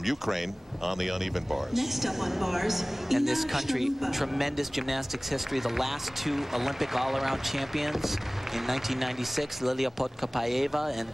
from Ukraine on the uneven bars. Next up on bars, in this country, Shkarupa. tremendous gymnastics history. The last two Olympic all-around champions in 1996, Lilia Podkopayeva, and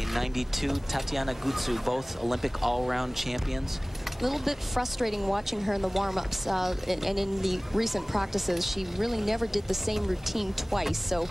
in 92, Tatiana Gutsu, both Olympic all-around champions. A little bit frustrating watching her in the warm-ups uh, and, and in the recent practices. She really never did the same routine twice. So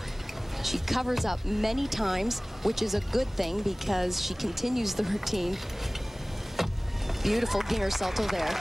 she covers up many times, which is a good thing because she continues the routine. Beautiful Gienger salto there.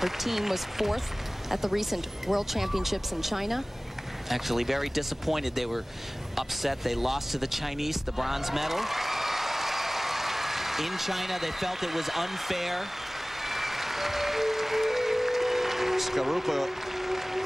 Her team was fourth at the recent World Championships in China. Actually very disappointed. They were upset. They lost to the Chinese, the bronze medal. In China, they felt it was unfair. Shkarupa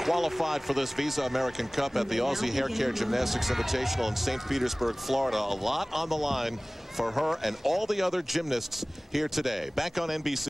qualified for this Visa American Cup at the Aussie Hair Care Gymnastics Invitational in St. Petersburg, Florida. A lot on the line for her and all the other gymnasts here today. Back on NBC.